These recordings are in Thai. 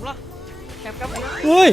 กับเหรอแคบกับเหรอเฮ้ย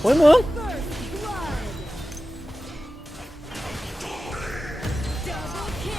โอ้ยมึง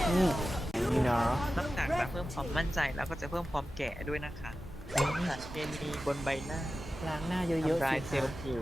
อืมนี่นะนอกจากจะเพิ่มความมั่นใจแล้วก็จะเพิ่มความแก่ด้วยนะคะสารเคมีบนใบหน้าล้างหน้าเยอะทำๆลายสิเซลล์ผิว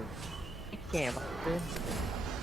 ให้แก่มากขึ้น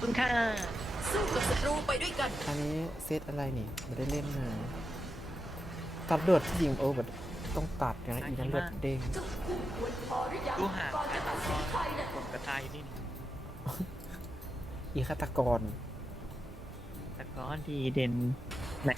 คุณค่าสู้กับศัตรูไปด้วยกัน อันนี้เซตอะไรนี่ไม่ได้เล่นมาตัดเลือดที่ยิงโอ้แบบ ต้องตัดอย่างนั้นอีนั้นเลือดเด้งดูห่างกันตอนผมกระทายอยู่นี่นี่อีฆาตกรแต่ก็ดีเด่นไหน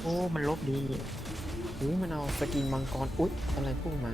โอ้มันลบดีอุ้ยมันเอาสกินมังกรอุ๊ยอะไรพุ่งมา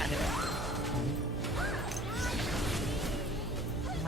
อันนี้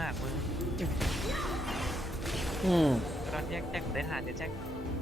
มากเลยอืม ตอนแยกแจ็คผมได้ทานเดี๋ยวแจ็ค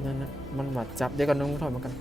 นั่นนะมันหมัดจับเดี๋ยวก่อนน้องถอยมากัน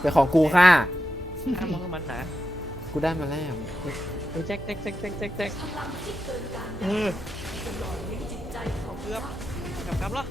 เป็นของกูค่ะถ้ามือมันนะกูได้มาแล้วเดี๋ยวแจ็คแจ็คแจ็คแจ็คแจ็คแจ็คเออเกือบกลับกลับเหรอ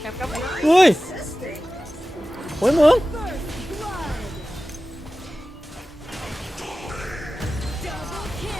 แคบกลับเหรอเฮ้ยโอ้ยมึง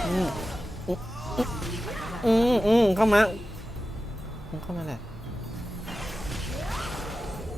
อืมอืมอืมเข้ามามึงเข้ามาแหละ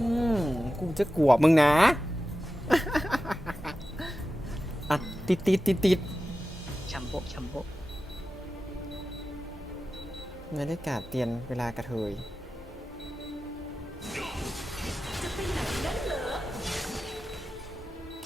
อืมกูจะกลัวมึงนะอะติดติดติดติดชัมโปะชัมโปะไม่ได้กาดเตียนเวลากระเทย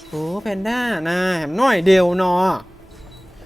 โอ้แพนด้านะแหมหน่อยเดียวเนาะ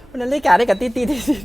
วันนั้นเล่นกาดได้กับติดติดติดติด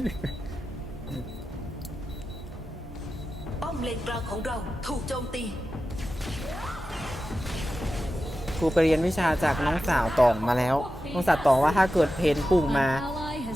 ป้อมเลนกลางของเราถูกโจมตี ครูไปเรียนวิชาจากน้องสาวตองมาแล้ว น้องสาวตองว่าถ้าเกิดเพนปุ่งมา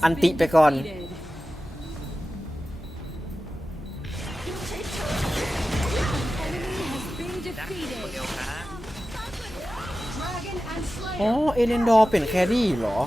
อันติไปก่อน อ๋อ เอเลนดอร์เป็นแครี่เหรอ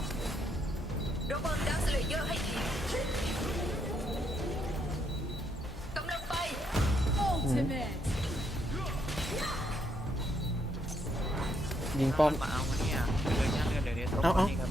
ยิงป้อม มาเอามาเนี่ยเดินย่างเดินเดี๋ยวเดี๋ยวเอาเอา นี่ครับ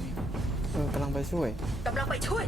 เออกำลังไปช่วย กำลังไปช่วย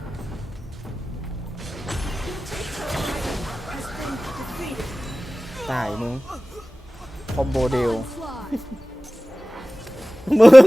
ตายมึง คอมโบเดล มึง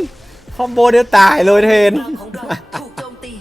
คอมโบเดลตายเลยเทนกลางของเราถูกโจมตี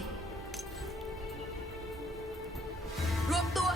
รวมตัว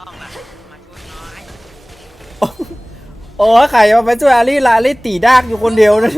ต้องมามาช่วยน้อยโอ้ยใครมาไปช่วยอารีละอารีตีดากอยู่คนเดียวนะ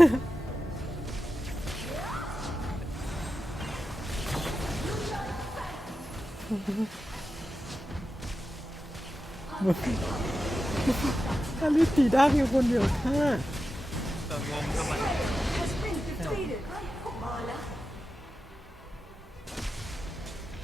อารีตีดากอยู่คนเดียวค่ะเกิดงงเข้ามา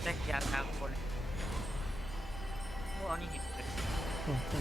แจ็คยาทางคนพวกเอานี่เห็น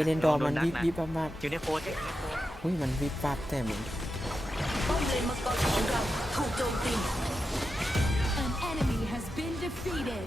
อเลนดอร์มันวิบวิบโมากมากอยู่ในโฟร์เจ๊อยู่ในโฟร์อุ้ยมันวิบวับแต่เหมือนป้อมเลนมังกรของเราถูกโจมตี An enemy has been defeated.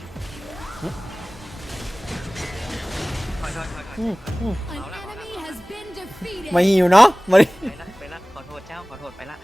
ถอยถอยถอยถอยอืมอืม An enemy has been defeated. มาหิวเนาะมาดิไปละไปละขอโทษเจ้าขอโทษไปละ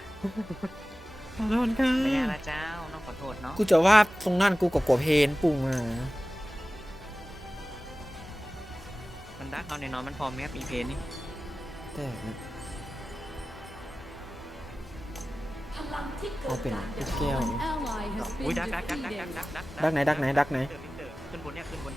ขอโทษค่ะไปละเจ้าน้องขอโทษเนาะกูจะว่าตรงนั้นกูกับกัวเพนปุ่งมา มันดักเอาในนอนมันพอแมปอีเพนนี่แต่นะเอาเป็นลูกแก้ว An ally has อุ้ย been ดักดักดักดักดัก defeated. ดักดักดักไหนดักไหนดักไหนขึ้นบนเนี่ยขึ้นบน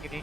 อยู่นี่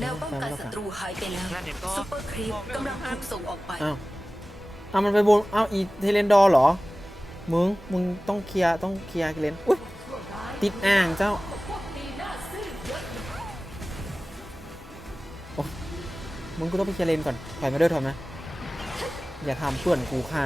แนวป้องกันศัตรูหายไปแล้วนั่นเดี๋ยวก็ซุปเปอร์ครีปกำลังถูกส่งออกไปอ้าวอ้าวมันไปบนอ้าวอีเทเลนดอร์เหรอมึงมึงต้องเคลียร์ต้องเคลียร์เลนอุ้ยติดอ่างเจ้า มึงกูต้องไปเคลียร์เลนก่อนถอยมาด้วยถอยมาอย่าทำเพื่อนกูค่ะ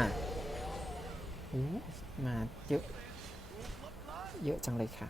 โอ้มาเยอะ เยอะจังเลยค่ะ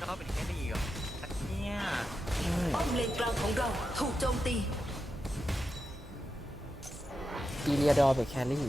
ก็เป็นแค่ดีเหรอเนี่ยใช่ป้อมเลนกลางของเราถูกโจมตีอีเลียดอร์เบคแคลรี่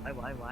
ไว้ไว้ไว้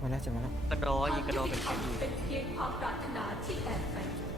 มาแล้วจะมาแล้วกระโดดยิงกระโดดเป็นแค่ดีอ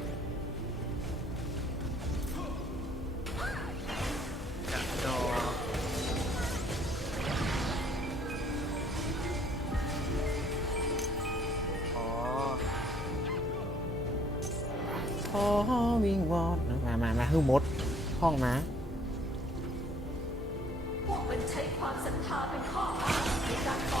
ใช้ความศรัทธาเป็นข้ออ้างในการต่อ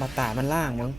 มาตามันล่างมึง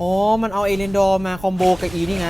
อ๋อ มันเอาเอเลนดอร์มาคอมโบกับอีนี่ไง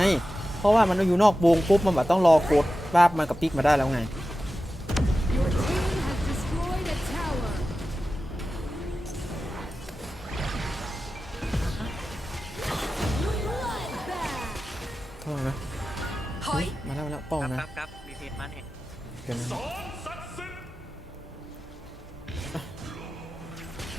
เพราะว่ามันอยู่นอกวงปุ๊บมันแบบต้องรอกดบาบมันกับปิกมาได้แล้วไง ล้วมาแล้วป้องครับนะ ครับครับมีเพจมาเนี่ยเดี๋ยวนะ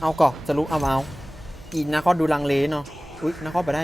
เอาก่อนจะลุกเอาเอาอีนาคอสดูลังเลเนาะอุ๊ยนาคอสไปได้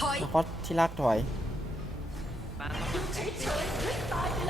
ถอยนาคอสที่ลากถอย มาต้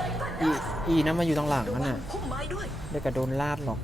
องมาอีอีนั่นมาอยู่ตรงหลังนั่นน่ะพุ่มไม้ด้วยเดี๋ยวก็โดนลาดหรอก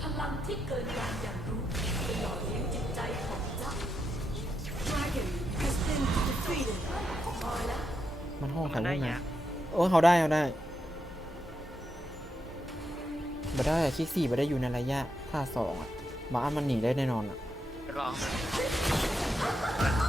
พลังที่เกินการอย่างรู้เป็นหล่อเลี้ยงจิตใจของเจ้า Dragon has been defeated พอแล้ว มันห้องมัขานยได้ได้ไงยากโอ้ยเขาได้เขาได้บ่ได้อะคิกสี่บ่ได้อยู่ในระยะท่าสองอะมาอะมันหนีได้แน่นอนอะจะลองนะ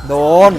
โดน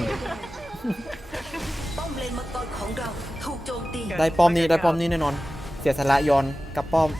ป้อมเลนมังกรของเราถูกโจมตี ได้ป้อมนี้ได้ป้อมนี้แน่นอน เสียสละยอนกับป้อม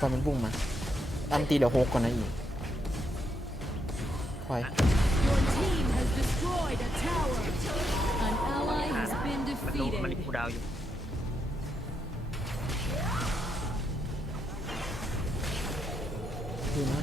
ตอนมันบุ้งมาอันตีเดี๋ยวโฮกก่อนนะอีกคอย มันรู้มัน defeated. รีบกูดาวอยู่ดูนะ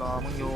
รอมึงอยู่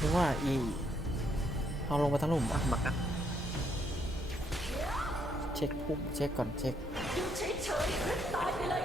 ดูว่าอีเอาลงไปทั้งหลุมอะมาเช็คปุ๊บเช็คก่อนเช็คอยู่เฉยๆหรือตายได้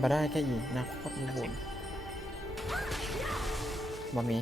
มาได้แค่อีนะโคตรมีบน บะมี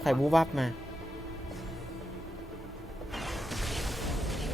ไข่บูบับมา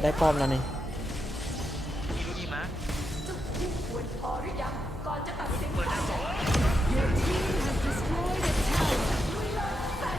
ได้ป้อมแล้วนี่นี่รู้ดีมาควรพอหรือยังก่อนจะตัดสินเปิดหน้าสอง Your team has destroyed a tower.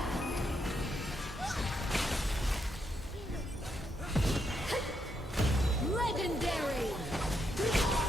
Legendary.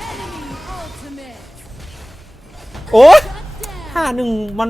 Enemy ultimate. โอ้ย Shut down. ห้าหนึ่งมัน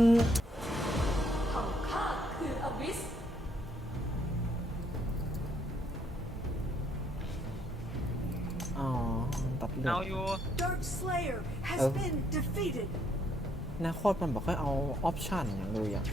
ตรมันบอกให้เอาออปชั่นอย่างเลยอะ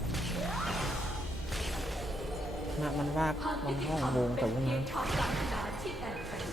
นะมันว่าความมันห้องวงแต่ว่าเพียนั้งนความปรารถนาที่แอบแฝง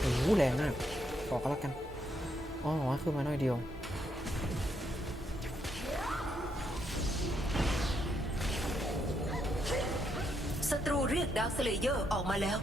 โอ้โหแรงมากบอกก็แล้วกันอ๋อคือมาหน่อยเดียวศัตรูเรียกดาวสเลเยอร์ออกมาแล้ว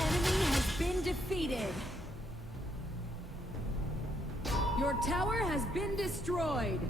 enemy has been defeated. Your tower has been destroyed.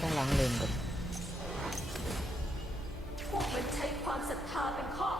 ต้องล้างเลนก่อน พวกมันใช้ความศรัทธาเป็นข้อ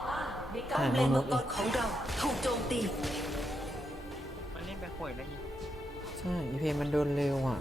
อ้าง ในการใช่เลนมนุมัษงย์กรของเราถูกโจมตี มันเล่นไปข่อยแล้วอีกใช่อีเพลงมันเดินเร็วอะ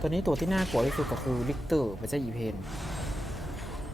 ตัวนี้ตัวที่น่ากลัวที่สุดก็คือลิกเตอร์ไม่ใช่อีเพน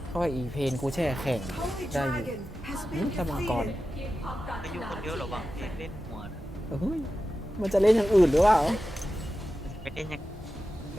เพราะว่าอีเพนกูแช่แข็ง Holy ได้อยู่ Dragon has หืม been ถ้ามังกร defeated. เพียงความปรารถอายุนาคนเดียวเหรอวะเล่นเล่นหัวนะเฮ้ยมันจะเล่นอย่างอื่นหรือเปล่า ไปเล่นยัง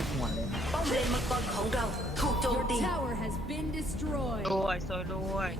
เล่นหัวเลยป้อมเลนมังกรของเราถูกโจม Your ตี tower has been destroyed. ด้วยซอยด้วย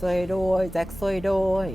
ซวยโดยแจ็คซวยโดย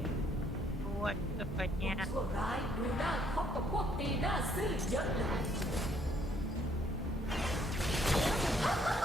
ด้วยจะไปเนี่ยชั่วร้ายดูหน้าคบกับพวกตีหน้าซื่อเยอะเลย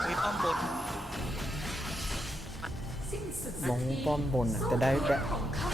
มีป้อมบนสิ้นสุดมองป้อมบนอะแต่ได้ได้ของข้า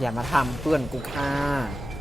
อย่ามาทำเปื่อนกูค่ะ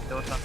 โดนก่อน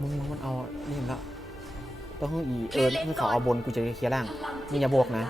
มึงมึงมันเอานี่เห็นละต้องให้อีเอิญให้เขาเอาบนกูจะเคลียร์ล่างมึงอย่าบวกนะ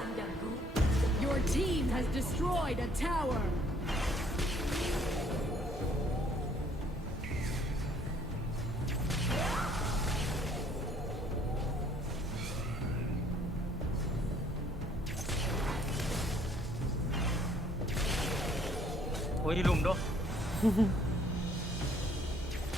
Your team has destroyed a tower.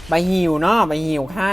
ใบหิวเนาะใบหิวค่ะ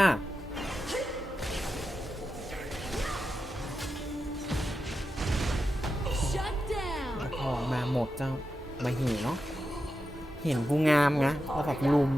Shut down. ออกมาหมดเจ้าใบหิวเนาะเห็นกูงามไงแล้วแบบลุม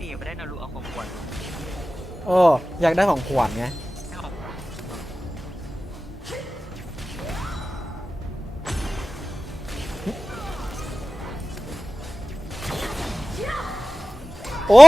นี่ไม่ได้นารูเอาของขวัญเอออยากได้ของขวัญไง โอ้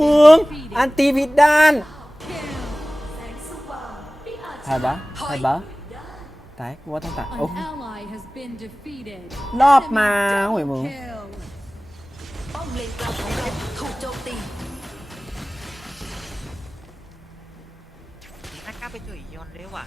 มึงอันตีผิดด้านใช่ปะใช่ปะตายกูว่าต้องตัด An โอ้ ally has been defeated. รอบมา Enemy โอ้ยมึง double kill. ป้อมเลนกลางของเราถูกโจมตีน่ากล้าไปเจออียอนเลยว่ะ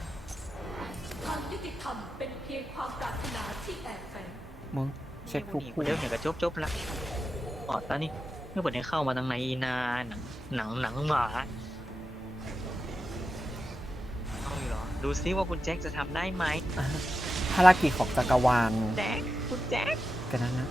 ความยุติธรรมเป็นเพียงความปรารถนาที่แอบแฝงมึงเช็คทุกนี่คู่เดี๋ยวเห็นกับจบจบๆละออดตานี่ เมื่อเปิดให้เข้ามาทางในนาหนังหนังหนังหมาเอาอยู่เหรอดูซิว่าคุณแจ็คจะทำได้ไหมภารกิจของจักรวาลแจ็คคุณแจ็คกันนั้นนะ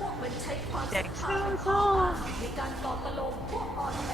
พวกมันใช้ความศแจ็รัคทธาเป็นข้ออ้างในการปลอบประโลมพวกอ่อนแอ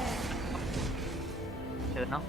เชิญเนาะ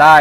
ได้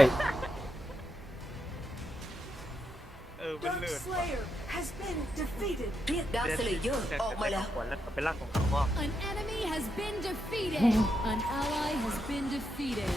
เออเป็น Dark เลือด Slayer has been defeated. เรียกดาร์คสเลเยอร์ออกมาแล้วขวัญแล้วก็เป็นร่างของเขาว่า An enemy has been defeated. An ally has been defeated.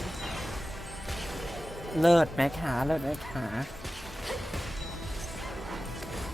เลิศแม่ขาเลิศแม่ขา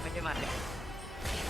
ไม่ได้มาเนี่ย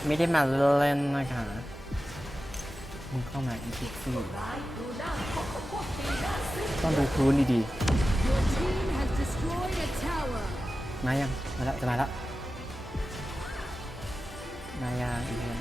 ไม่ได้มาเล่นนะคะมึงเข้ามาอีพีซีต้องดูพื้นดี Your team has destroyed a tower. ๆมายังมาแล้วจะมาแล้ว มายังอีกแล้ว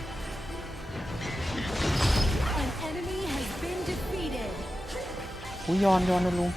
An enemy has been defeated. อุ้ยย้อนย้อนโดนลุง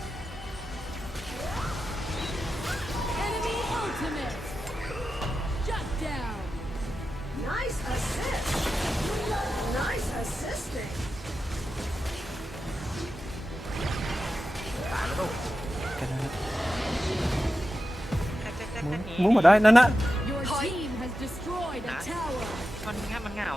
Enemy ultimate. Shut down. Nice assist. Nice assisting. กันนะแจ็คแจ็คแจ็คมึงแจ็คมึงหมดได้นั่นนะ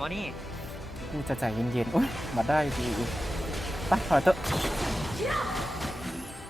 นง่าวะนี่กูจะใจเย็นๆโอ้ยมาได้ดีไปถอยเถอะ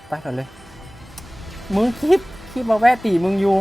ไปถอยเลย มึงคิดคิดมาแวะตีมึงอยู่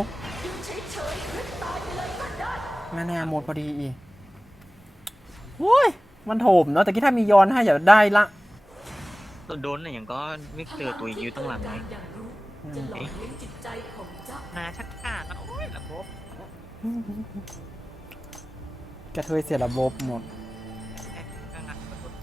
แม่แน่หมดพอดีอีโอ้ย มันโถมเนาะแต่กี้ถ้ามีย้อนให้อย่าได้ละโดนน่ะอย่างก็ไม่เจอตัวยืดต้องหลังไหมอย่างรู้จะหล่อเลี้ยงจิตใจของเจ้านาชักขาดนะโอ้ยละครบ กระเทยเสียระบบหมดแจ็คกำลังกระตุก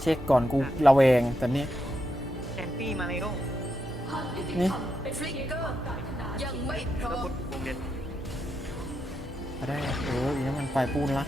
เช็คก่อนกูระแวงแต่นี่แอนตี้มาเร็วความยุตินี่ธรรมเป็นเพียงความปรารถนายังไม่พร้อแล้วมบุตรวงเรียนมาได้เอออีนั่นมันไปปูนละ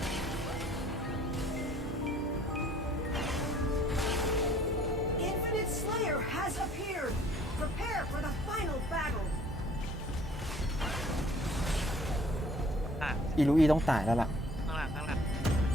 อะอีลูอีต้องตายแล้วล่ะ ข้างหลังข้างหลัง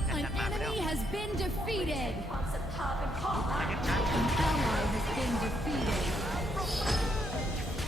แอน An จัดมาไปแล้ว enemy has been defeated. ความศรัทธาเป็นข้ออ้างอันนี้นะ An ally has been defeated.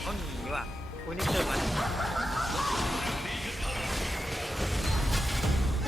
เขาหนีว่ะอุ้ยนี่เจอมัน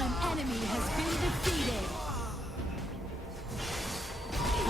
An enemy has been defeated.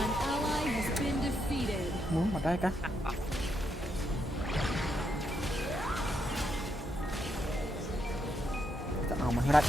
An ally has been defeated. มึงหมดได้กะ อะ กัน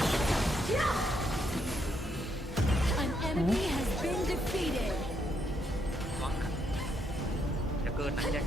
จะเกินนะแจ็ค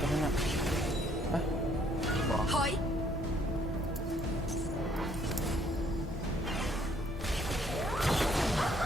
จะนั่นน่ะไปบอกถอย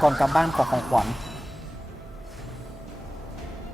ก่อนกลับบ้านขอของขวัญ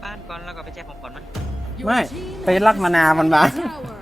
บ้านก่อนแล้วก็ไปแจกของขวัญมัน Your ไม่ team ไปลักมานาวมันมา has tower.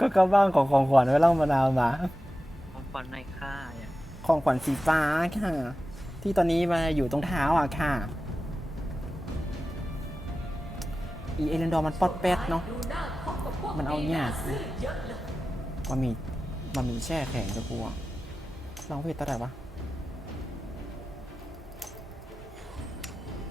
ก็กลับบ้านของของขวัญไปลักมานาวมา ของขวัญในค่าเนี่ยของขวัญสีฟ้าค่ะ ที่ตอนนี้มาอยู่ตรงเท้าอะค่ะ อีเอเลนดอร์มันป๊อดแป๊ดเนาะดูหน้าพบกับพวกมันเอาเนี่ยซื่อเยอะเลยมันมีมันมีแช่แข็งจะกลัวลองเพจเท่าไหร่วะ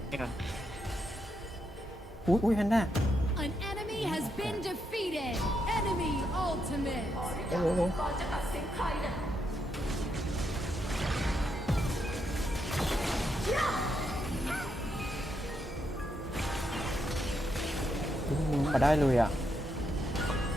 นี่ก่อนอุ้ยอุ้ยแพนด้า An enemy has been defeated. Enemy ultimate. โอ้โห มึงมาได้เลยอะ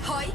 ถอย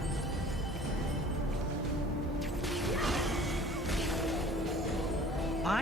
ไม้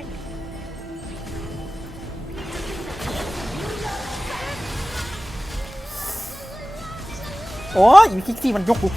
โอ้ยอีคิกซี่มันยกกู An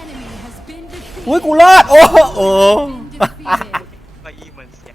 enemy has been defeated. อุ้ยกูรอดโอ้โหโอ้ Been defeated. ไปอีเหมือนเสียง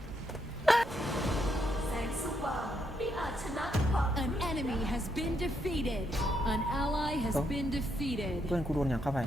been defeated. An ally has Oh. been defeated. เพื่อนกูโดนอย่างเข้าไป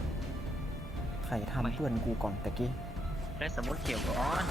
ใครทำเพื่อนกูก่อนตะกี้ ได้สมมติเขียวก่อน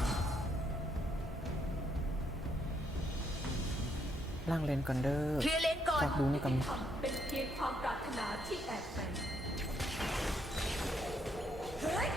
ล่างเลนก่อนเด้อ เคลียร์เลนก่อนฝากดูนี่ก่อน เป็นเพียงความปรารถนาที่แอบแฝงเฮ้ย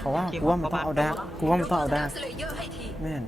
เกินการเขาว่ากูว่ามันต้องเอาดาร์กกูว่ามันต้องเอาดาร์กสเลเยอร์ให้ทีแม่น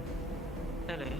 ได้เลย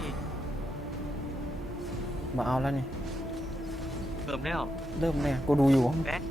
นี่มาเอาแล้วนี่เติมแล้วเริ่มแน่กูดูอยู่แบ๊ก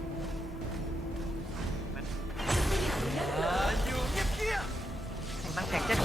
อยู่เงียบๆตั้งแท็กเจ็ด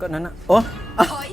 ก็นั้นอะโอ้ถอย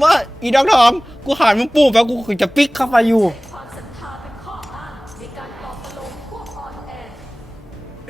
มาอีดอกทอมกูหันมึงปูแล้วกูคือจะปิกเข้าไปอยู่ความศรัทธาเป็นข้ออ้างในการปลอบประโลมพวกอ่อนแอ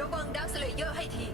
ระวังดักสเลเยอร์ให้ที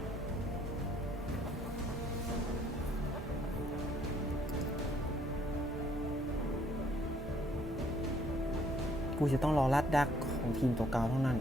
กูจะต้องรอลัดดักของทีมตัวเกาเท่านั้น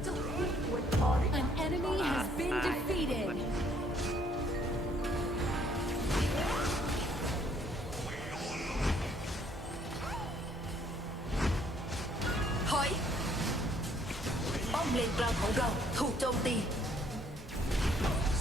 อมเลนกลางของเราถูกโจมตี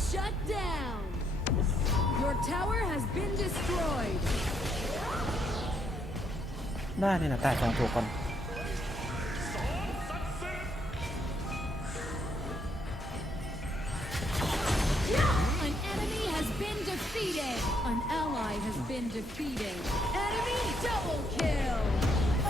Shut down. Your tower has been destroyed. ได้เนี่ยนะแต่สองตัวก่อน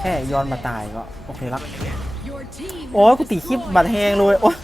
แค่ย้อนมาตายก็ โอเคละ Your team โอ้ย has กูตีคลิป destroyed บัตรแหงเลยโอ้ย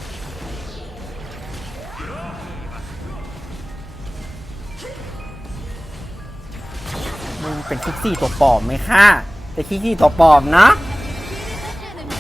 มึงเป็นคิกซี่ตัวปลอมไหมค่ะแต่คิกซี่ตัวปลอมนะ an enemy.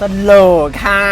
ตลกค่ะ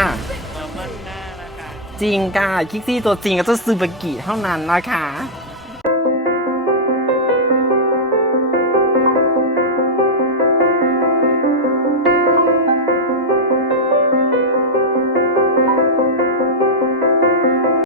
มามันหน้าละกันจริงค่ะคิกซี่ตัวจริงก็จะซูบากิเท่านั้นนะคะ An